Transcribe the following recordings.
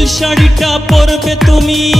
নীল শাড়িটা পরবে তুমি।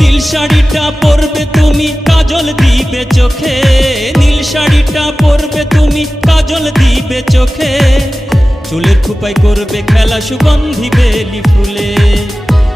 নীল শাড়িটা পরবে তুমি, কাজল দিবে চোখে। নীল শাড়িটা পরবে তুমি, কাজল দিবে চোখে। চুলের খুপাই করবে খেলা সুগন্ধি বেলি ফুলে।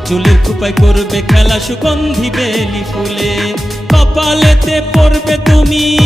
চুলের খুপাই করবে খেলা সুগন্ধি বেলি ফুলে। কপালেতে পরবে তুমি।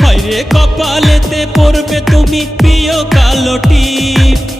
হায়রে, কপালেতে পরবে তুমি, প্রিয় কালো টিপ।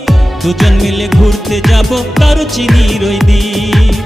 দুজন মিলে ঘুরতে যাব কারও চিনি রই দ্বীপ।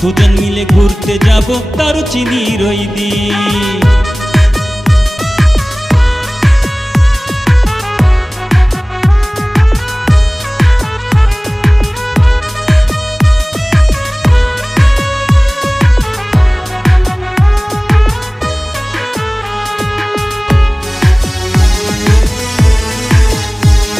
দুজন মিলে ঘুরতে যাব কারও চিনি রই দ্বীপ।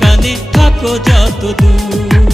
কানে থাকো যত দূর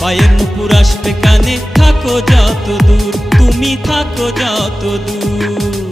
পায়ের নুপুর আসবে কানে থাকো যত দূর তুমি থাকো যত দূর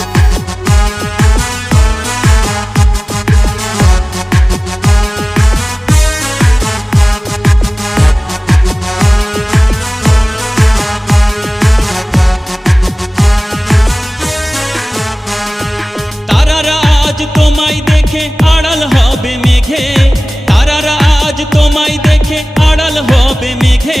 তোমায় দেখে আড়াল হবে মেঘে।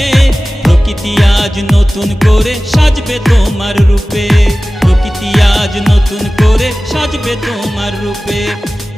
প্রকৃতি আজ নতুন করে সাজবে তোমার রূপে। প্রকৃতি আজ নতুন করে সাজবে তোমার রূপে।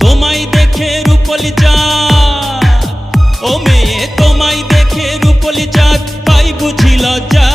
তোমায় দেখে রূপলি চাঁদ ও মেয়ে, তোমায় দেখে রূপলি চাঁদ পাই বুঝি লজ্জা।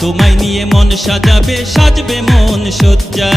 তোমায় নিয়ে মন সাজাবে, সাজবে মন সজ্জা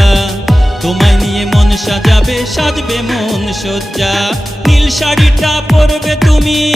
তোমায় নিয়ে মন সাজাবে, সাজবে মন সজ্জা শাড়িটা পরবে তুমি।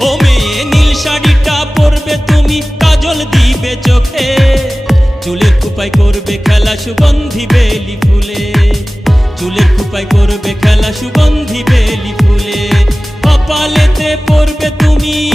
ও মেয়ে, নীল শাড়িটা পরবে তুমি। কাজল দিবে চোখে। চুলের কুপাই করবে খেলা সুগন্ধি বেলি ফুলে। চুলের কুপাই করবে খেলা সুগন্ধি বেলি ফুলে। কপালেতে পরবে তুমি।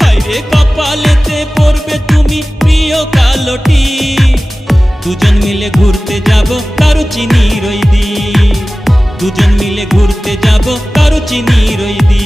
হাইরে কপালেতে পড়বে তুমি প্রিয় কালোটি। দুজন মিলে ঘুরতে যাব কারও চিনি রই দ্বীপ দুজন মিলে ঘুরতে যাব দারুচিনি রই দি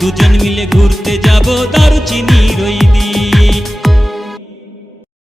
দুজন মিলে ঘুরতে যাব দারুচিনি রই দি